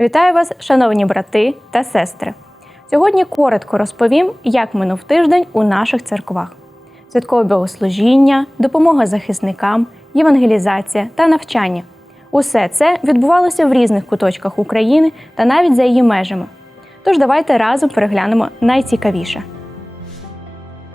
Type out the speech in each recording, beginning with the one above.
Вітаю вас, шановні брати та сестри. Сьогодні коротко розповім, як минув тиждень у наших церквах: святкове богослужіння, допомога захисникам, євангелізація та навчання. Усе це відбувалося в різних куточках України та навіть за її межами. Тож давайте разом переглянемо найцікавіше.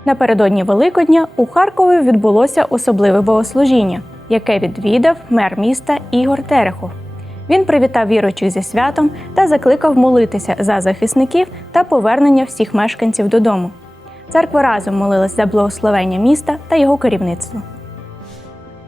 Напередодні Великодня у Харкові відбулося особливе богослужіння, яке відвідав мер міста Ігор Терехов. Він привітав віруючих зі святом та закликав молитися за захисників та повернення всіх мешканців додому. Церква разом молилась за благословення міста та його керівництво.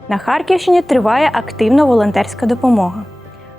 На Харківщині триває активна волонтерська допомога.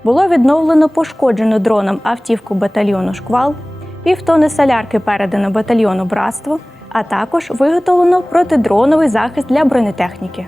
Було відновлено пошкоджену дроном автівку батальйону Шквал, півтони солярки передано батальйону Братство, а також виготовлено протидроновий захист для бронетехніки.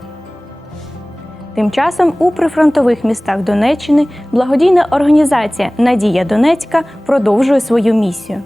Тим часом у прифронтових містах Донеччини благодійна організація Надія Донецька продовжує свою місію.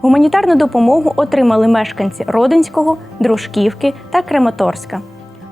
Гуманітарну допомогу отримали мешканці Родинського, Дружківки та Крематорська.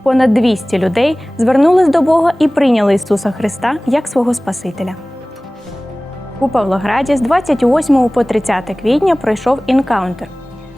Понад 200 людей звернулись до Бога і прийняли Ісуса Христа як свого Спасителя. У Павлограді з 28 по 30 квітня пройшов інкаунтер.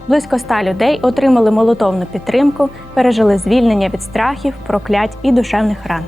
Близько ста людей отримали молотовну підтримку, пережили звільнення від страхів, проклять і душевних ран.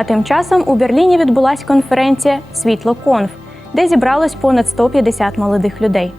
А тим часом у Берліні відбулася конференція Світло Конф, де зібралось понад 150 молодих людей.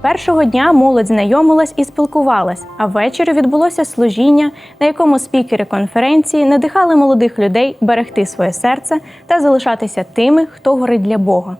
Першого дня молодь знайомилась і спілкувалась, а ввечері відбулося служіння, на якому спікери конференції надихали молодих людей берегти своє серце та залишатися тими, хто горить для Бога.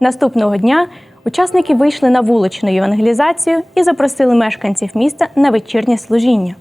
Наступного дня учасники вийшли на вуличну євангелізацію і запросили мешканців міста на вечірнє служіння.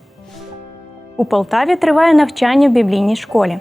У Полтаві триває навчання в біблійній школі.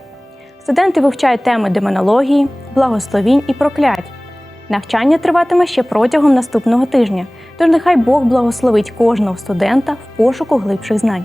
Студенти вивчають теми демонології, благословінь і проклять. Навчання триватиме ще протягом наступного тижня, тож нехай Бог благословить кожного студента в пошуку глибших знань.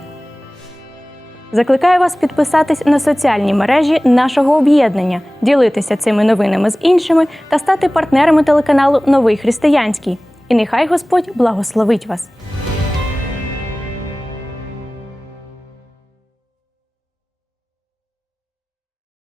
Закликаю вас підписатись на соціальні мережі нашого об'єднання, ділитися цими новинами з іншими та стати партнерами телеканалу Новий Християнський. І нехай Господь благословить вас!